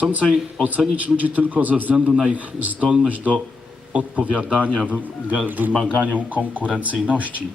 chcącej ocenić ludzi tylko ze względu na ich zdolność do odpowiadania wy- wymaganiom konkurencyjności.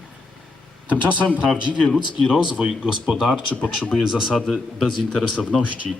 Tymczasem prawdziwie ludzki rozwój gospodarczy potrzebuje zasady bezinteresowności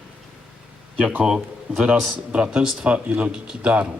jako wyraz braterstwa i logiki daru.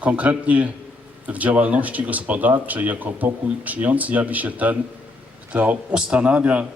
Konkretnie w działalności gospodarczej jako pokój czyniący jawi się ten, kto ustanawia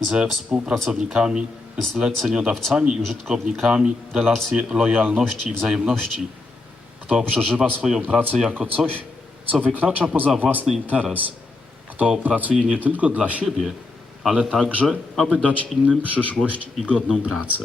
ze współpracownikami, zleceniodawcami i użytkownikami relacje lojalności i wzajemności, kto przeżywa swoją pracę jako coś, co wykracza poza własny interes, kto pracuje nie tylko dla siebie, ale także, aby dać innym przyszłość i godną pracę.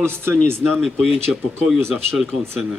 Polsce nie znamy pojęcia pokoju za wszelką cenę.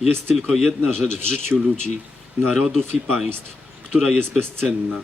Jest tylko jedna rzecz w życiu ludzi, narodów i państw, która jest bezcenna.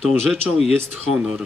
Tą rzeczą jest honor.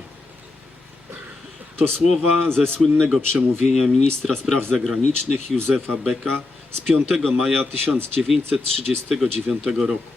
To słowa ze słynnego przemówienia ministra spraw zagranicznych Józefa Becka z 5 maja 1939 roku.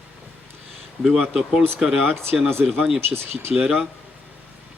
Była to polska reakcja na zerwanie przez Hitlera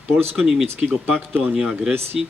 polsko-niemieckiego paktu o nieagresji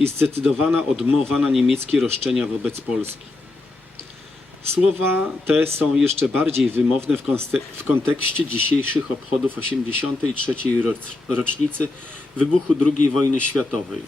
i zdecydowana odmowa na niemieckie roszczenia wobec Polski. Słowa te są jeszcze bardziej wymowne w, w kontekście dzisiejszych obchodów 83. roc- rocznicy wybuchu II wojny światowej.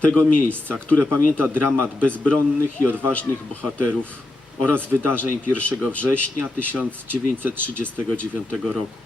Tego miejsca, które pamięta dramat bezbronnych i odważnych bohaterów oraz wydarzeń 1 września 1939 roku.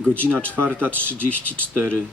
Godzina 4.34.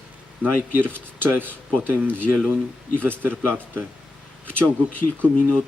Najpierw Tczew, potem Wieluń i Westerplatte. W ciągu kilku minut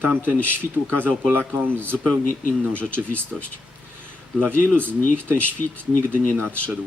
tamten świt ukazał Polakom zupełnie inną rzeczywistość. Dla wielu z nich ten świt nigdy nie nadszedł.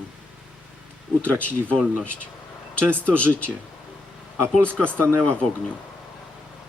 Utracili wolność, często życie, a Polska stanęła w ogniu.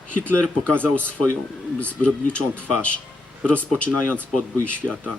Hitler pokazał swoją zbrodniczą twarz, rozpoczynając podbój świata.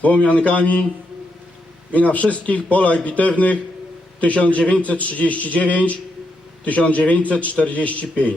Słomiankami i na wszystkich polach bitewnych 1939-1945.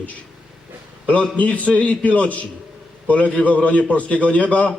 Lotnicy i piloci polegli w obronie polskiego nieba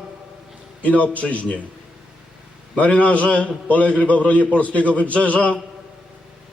i na obczyźnie. Marynarze polegli w obronie polskiego wybrzeża,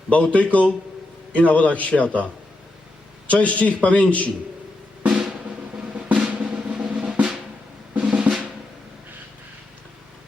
Bałtyku i na wodach świata. Cześć ich pamięci.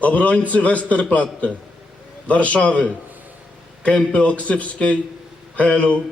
Obrońcy Westerplatte, Warszawy, Kępy Oksywskiej, Helu,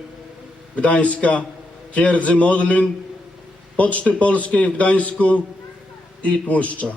Gdańska, Twierdzy Modlin, Poczty Polskiej w Gdańsku i Tłuszcza.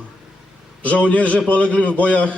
Żołnierze polegli w bojach,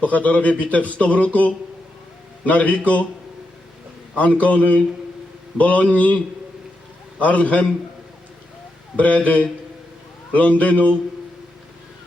bohaterowie bitew w Stobruku, Narwiku, Ancony, Bolonii, Arnhem, Bredy, Londynu,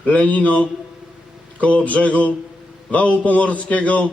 Lenino, Kołobrzegu, Wału Pomorskiego,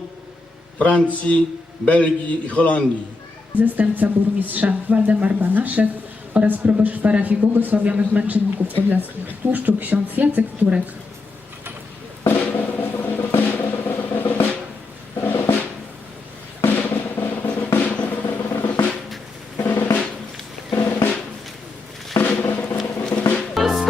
Francji, Belgii i Holandii. zastępca burmistrza Waldemar Banaszek oraz proboszcz parafii błogosławionych męczenników podlaskich Tłuszczu ksiądz Jacek Turek.